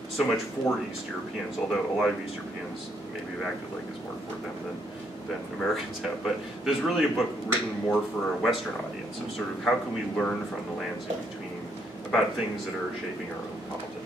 so much for East Europeans, although a lot of East Europeans maybe have acted like it's more for them than, than Americans have. But there's really a book written more for a Western audience of sort of how can we learn from the lands in between about things that are shaping our own politics.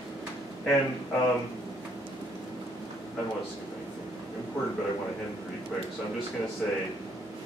And um, I don't want to skip anything important, but I want to end pretty quick. So I'm just going to say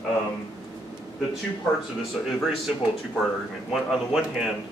um, the two parts of this, a very simple two-part argument. One, on the one hand,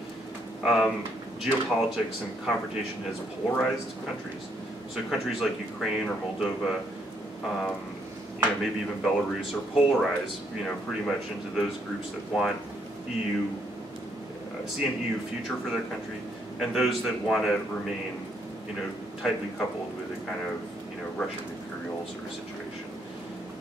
um, geopolitics and confrontation has polarized countries. So countries like Ukraine or Moldova, um, you know, maybe even Belarus are polarized, you know, pretty much into those groups that want EU, uh, see an EU future for their country, and those that want to remain, you know, tightly coupled with a kind of, you know, Russian imperial sort of situation.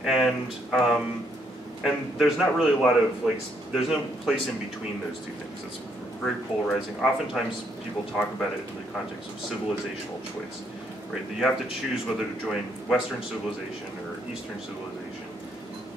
And um, and there's not really a lot of like, there's no place in between those two things. It's very polarizing. Oftentimes people talk about it in the context of civilizational choice, right? That you have to choose whether to join Western civilization or Eastern civilization.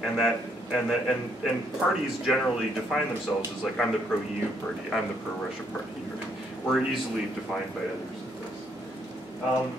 And that and that and, and parties generally define themselves as like I'm the pro EU party, I'm the pro Russia party. Right? We're easily defined by others as this. Um,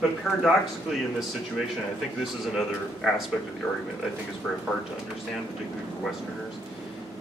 but paradoxically in this situation, I think this is another aspect of the argument that I think is very hard to understand, particularly for Westerners,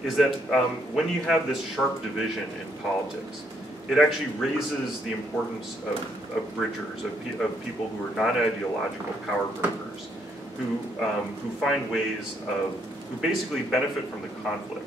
is that um, when you have this sharp division in politics, it actually raises the importance of, of bridgers, of, pe of people who are non-ideological power brokers, who, um, who find ways of, who basically benefit from the conflict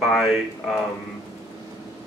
by, um,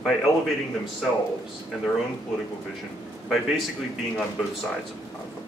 by elevating themselves and their own political vision by basically being on both sides of the conflict.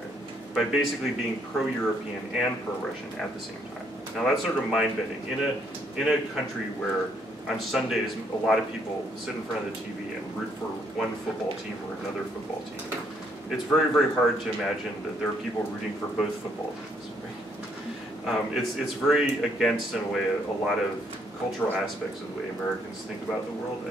Right? By basically being pro-European and pro-Russian at the same time. Now that's sort of mind-bending. In a, in a country where on Sundays a lot of people sit in front of the TV and root for one football team or another football team, it's very, very hard to imagine that there are people rooting for both football teams. Right? Um, it's, it's very against, in a way, a, a lot of cultural aspects of the way Americans think about the world, I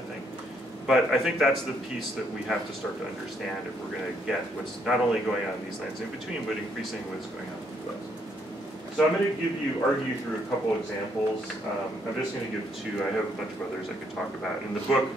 think. But I think that's the piece that we have to start to understand if we're going to get what's not only going on in these lands in between, but increasingly what's going on in the U.S. So I'm going to give you, argue through a couple examples. Um, I'm just going to give two. I have a bunch of others I could talk about. And the book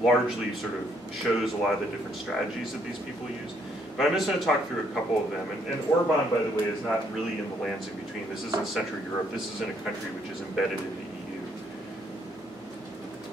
largely sort of shows a lot of the different strategies that these people use. But I'm just going to talk through a couple of them. And, and Orban, by the way, is not really in the lands in between. This is in Central Europe. This is in a country which is embedded in the EU.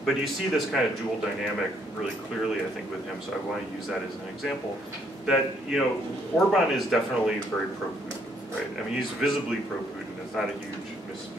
but you see this kind of dual dynamic really clearly, I think, with him, so I want to use that as an example. That, you know, Orban is definitely very pro-Putin, right? I mean, he's visibly pro-Putin. It's not a huge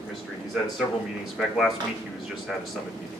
mystery. He's had several meetings. In fact, last week he was just had a summit meeting.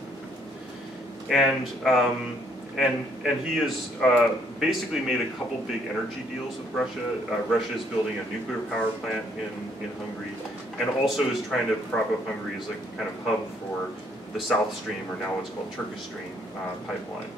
And, um, and, and he has uh, basically made a couple big energy deals with Russia. Uh, Russia is building a nuclear power plant in, in Hungary, and also is trying to prop up Hungary as a kind of hub for the South Stream, or now what's called Turkish Stream uh, pipeline.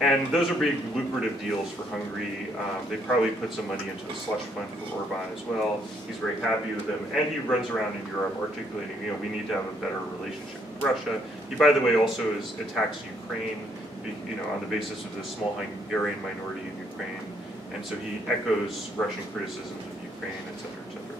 And those are big lucrative deals for Hungary. Um, they probably put some money into a slush fund for Orban as well. He's very happy with them. And he runs around in Europe articulating, you know, we need to have a better relationship with Russia. He, by the way, also is, attacks Ukraine, you know, on the basis of the small Hungarian minority in Ukraine. And so he echoes Russian criticisms of Ukraine, et cetera, et cetera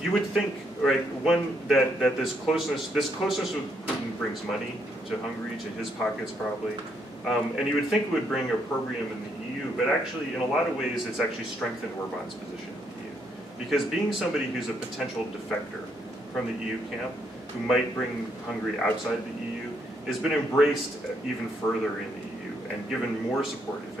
you would think, right, one, that, that this closeness, this closeness with Putin brings money to Hungary, to his pockets probably, um, and you would think it would bring opprobrium in the EU, but actually, in a lot of ways, it's actually strengthened Orban's position in the EU. Because being somebody who's a potential defector from the EU camp, who might bring Hungary outside the EU, has been embraced even further in the EU and given more support, if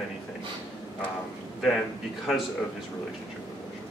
anything, um, than because of his relationship with Russia.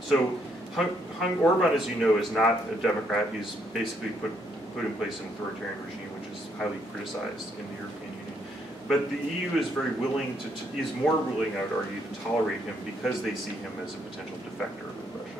So Hung, Hung, Orban, as you know, is not a Democrat. He's basically put, put in place an authoritarian regime, which is highly criticized in the. But the EU is very willing to, to is more willing, I would argue, to tolerate him because they see him as a potential defector with Russia.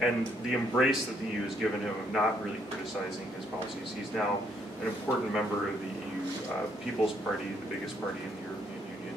And the embrace that the EU has given him of not really criticizing his policies, he's now an important member of the EU uh, People's Party, the biggest party in the European Union,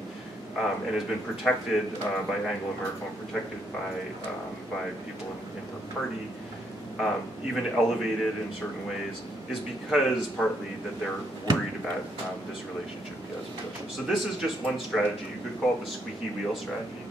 um, and has been protected uh, by Angela Merkel, protected by, um, by people in, in her party, um, even elevated in certain ways, is because partly that they're worried about um, this relationship he has with Russia. So this is just one strategy. You could call it the squeaky wheel strategy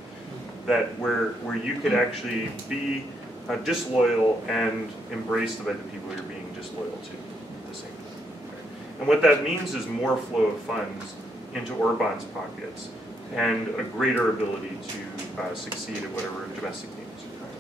that where where you could actually be uh, disloyal and embraced by the people you're being disloyal to at the same time. And what that means is more flow of funds into Orban's pockets and a greater ability to uh, succeed at whatever domestic games you're trying to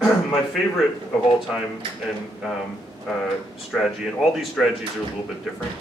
My favorite of all time and um, uh, strategy, and all these strategies are a little bit different,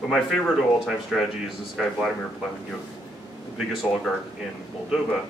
but my favorite of all time strategy is this guy Vladimir Plahotniuc, the biggest oligarch in Moldova,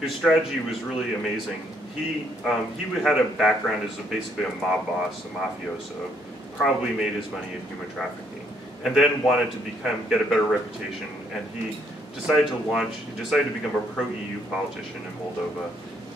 whose strategy was really amazing. He um, he had a background as a, basically a mob boss, a mafioso, probably made his money in human trafficking, and then wanted to become get a better reputation, and he decided to launch. He decided to become a pro-EU politician in Moldova,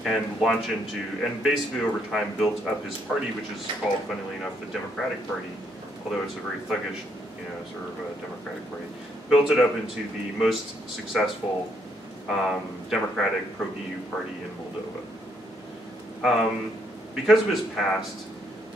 and launch into and basically over time built up his party, which is called, funnily enough, the Democratic Party, although it's a very thuggish, you know, sort of a Democratic Party. Built it up into the most successful um, Democratic pro-EU party in Moldova. Um, because of his past,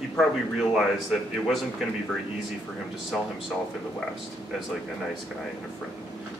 he probably realized that it wasn't going to be very easy for him to sell himself in the West as like a nice guy and a friend.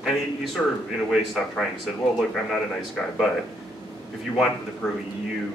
And he, he sort of, in a way, stopped trying. He said, well, look, I'm not a nice guy, but if you want the pro-EU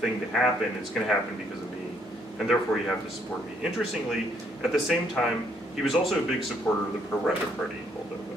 thing to happen, it's going to happen because of me, and therefore you have to support me. Interestingly, at the same time, he was also a big supporter of the pro-Russia party in Moldova,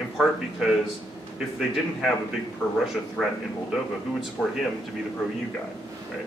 in part because if they didn't have a big pro-Russia threat in Moldova, who would support him to be the pro-EU guy, right?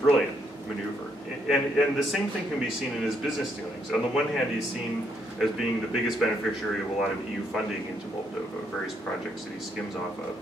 Brilliant maneuver. And, and the same thing can be seen in his business dealings. On the one hand, he's seen as being the biggest beneficiary of a lot of EU funding into Moldova, various projects that he skims off of.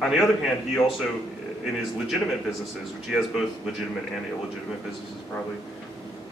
On the other hand, he also, in his legitimate businesses, which he has both legitimate and illegitimate businesses probably,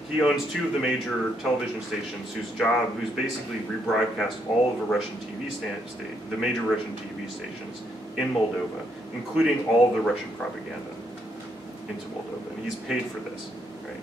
he owns two of the major television stations whose job, who's basically rebroadcast all of the Russian TV stand, the major Russian TV stations in Moldova, including all of the Russian propaganda into Moldova, and he's paid for this, right?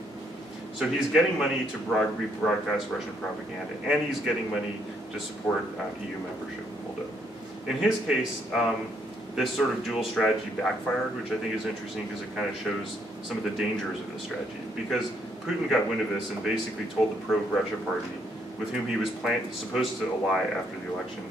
So he's getting money to broad, rebroadcast Russian propaganda, and he's getting money to support uh, EU membership in Moldova. In his case, um, this sort of dual strategy backfired, which I think is interesting because it kind of shows some of the dangers of this strategy. Because Putin got wind of this and basically told the pro-Russia party, with whom he was plan- supposed to ally after the election,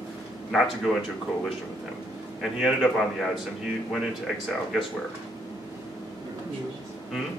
not to go into a coalition with him. And he ended up on the outs and he went into exile. Guess where? Hmm?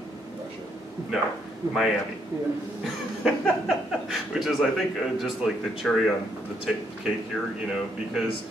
No, Miami. Which is, I think, uh, just like the cherry on the ta- cake here, you know, because,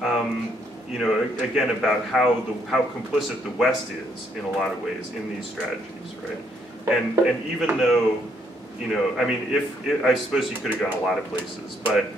um, you know, again, about how the how complicit the West is in a lot of ways in these strategies, right? And and even though, you know, I mean, if I suppose he could have gone a lot of places, but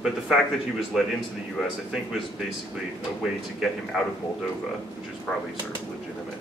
but the fact that he was led into the U.S., I think, was basically a way to get him out of Moldova, which is probably sort of legitimate.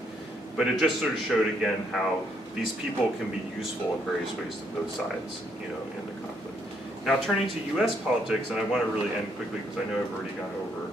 But it just sort of showed again how these people can be useful in various ways to both sides, you know, in the conflict. Now turning to U.S. politics, and I want to really end quickly because I know I've already gone over,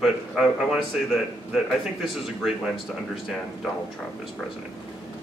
but I, I want to say that that I think this is a great lens to understand Donald Trump as president,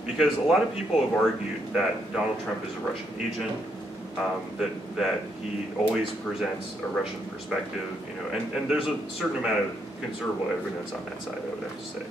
because a lot of people have argued that Donald Trump is a Russian agent, um, that that he always presents a Russian perspective, you know, and, and there's a certain amount of considerable evidence on that side, I would have to say.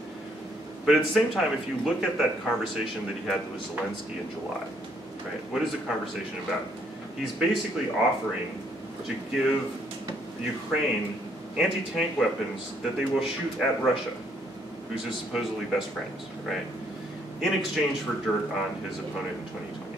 But at the same time, if you look at that conversation that he had with Zelensky in July, right, what is the conversation about? He's basically offering to give Ukraine anti-tank weapons that they will shoot at Russia, who's his supposedly best friends, right, in exchange for dirt on his opponent in 2020.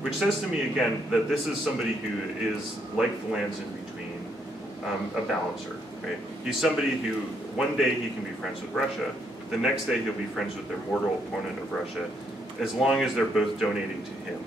Which says to me again that this is somebody who is like the lands in between, um, a balancer, right? He's somebody who one day he can be friends with Russia, the next day he'll be friends with their mortal opponent of Russia, as long as they're both donating to him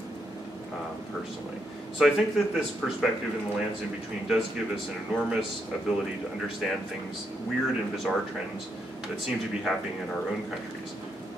um, personally. So I think that this perspective in the lands in between does give us an enormous ability to understand things, weird and bizarre trends that seem to be happening in our own countries.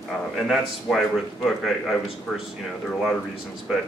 Um, and that's why I wrote the book. I, I was, of course, you know, there are a lot of reasons, but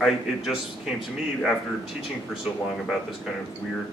I, it just came to me after teaching for so long about this kind of weird,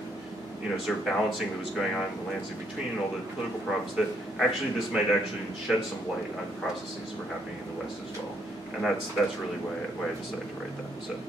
you know, sort of balancing that was going on in the lands in between and all the political problems that actually this might actually shed some light on processes that were happening in the West as well. And that's that's really why I, why I decided to write that. So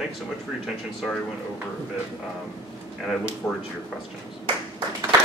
thanks so much for your attention, sorry I went over a bit, um, and I look forward to your questions.